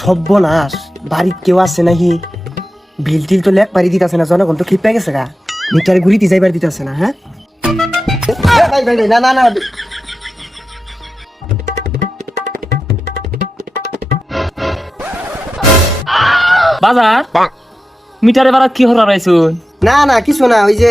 সর্বনাশ বাড়িত কেউ আছে নাকি? বিল টিল তো লেখ পারি দিতেছে না জনগণ তো খিপে গেছে গা। মিটারে ঘুরিতে যাইবার দিতেছে না হ্যাঁ ভাই ভাই না না না বাজার মিটারে বারাত কি হরা রাইছুন না না কিছু না ওই যে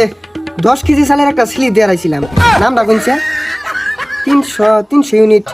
দশ কেজি চালের একটা স্লিপ দিয়ে রাখছিলাম নামটা কোনছে? তিনশো তিনশো ইউনিট।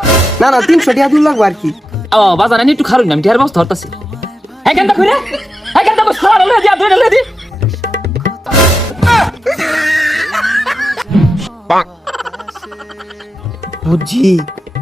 না না তিনশো টাকা দিন লাগবো আর কি। ও বাজার একটু খারুন হ্যাঁ কেন হ্যাঁ কেন বস খাওয়া লয়ে দিয়া ধরে লয়ে দি। বুঝছি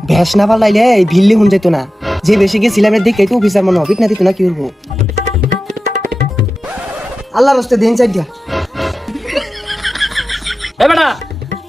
ভ্যাস না পালাইলে এই ভিল্লি হুন যেত না। যে বেশি গেছিলাম দেখে তো অফিসার মনে হবে না দিত না কি করব আল্লাহ রস্তে দিন চাই দিয়া। এ বেটা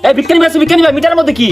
এই বিজ্ঞানী ভাই বিজ্ঞানী ভাই মিটারের মধ্যে কি?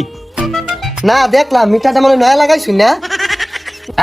না দেখলাম মিটারটা মনে নয়া লাগাইছুন না?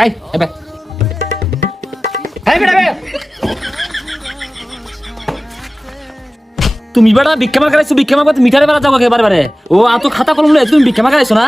এই এবে। এই বেটা বে তুমি বেটা বিক্ষেমা করাইছো বিক্ষেমা করতে মিটারে বেড়া যাব এবারে বারে ও আত খাতা কলম লয়ে তুমি বিক্ষেমা করাইছো না?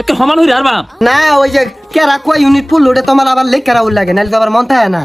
একটা সমান হইরে আর বাম না ওই যে কেরা কয় ইউনিট ফুল ওটা তোমার আবার লেখ কেরা উল লাগে নাহলে তো আবার মন থাকে না।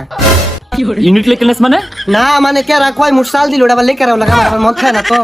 ইউনিট লেকেলেস মানে? না মানে কেরা কয় মুঠ চাল দিল ওটা আবার লেখ কেরা উল লাগে আবার মন থাকে না তো।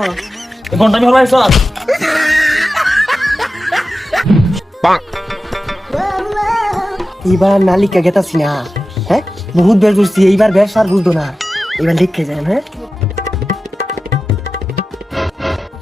ঘণ্টা আমি হরাইছো এইবার নালিকা গেতাছি না হ্যাঁ? বহুত বের বুঝছি এইবার বেশ আর বুঝতো না। এবার লিখে যায় হ্যাঁ?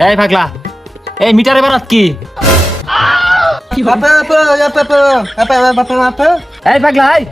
এই পাগলা এই মিটারে বেড়াত কি। এই পাগলা এই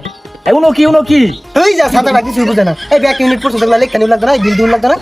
এই উনো কি উনো কি? এই যা বাকি কিছু বুঝে না। এই ব্যাক ইউনিট পড়ছে তোগুলা লেখ কেন লাগতো না বিল দিন লাগতো না?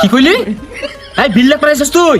কি কইলি? এই বিল লেখ পাইছিস তুই?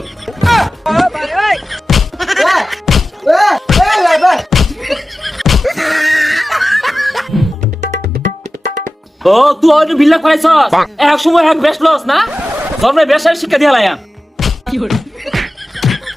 ও তুই হয়তো বিল লেখ পাইছস এক সময় এক বেশ লস না? জন্মে বেশের শিক্ষা দিয়া লাইয়া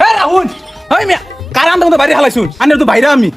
এই রাহুল! ওই মিয়া কার আন্দা মতো বাড়ি হালাইছুন? আনের তো বাইরে আমি।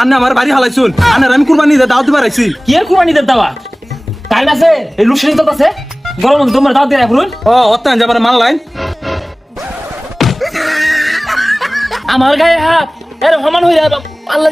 আন্না আমার বাড়ি হালাইছুন। আনার আমি কুরবানি দিয়ে দাও দিবার আইছি। কি এর কুরবানি দাওয়া টাইম আছে এই তো আছে গরম তোমার দাও দিয়ে রাখুন ও অত্যান যাবার মাল লাইন আমার গায়ে হাত। এর সমান হইরা আল্লাহ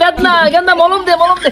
বেদনা গেন্দা মলম দে মলম দে।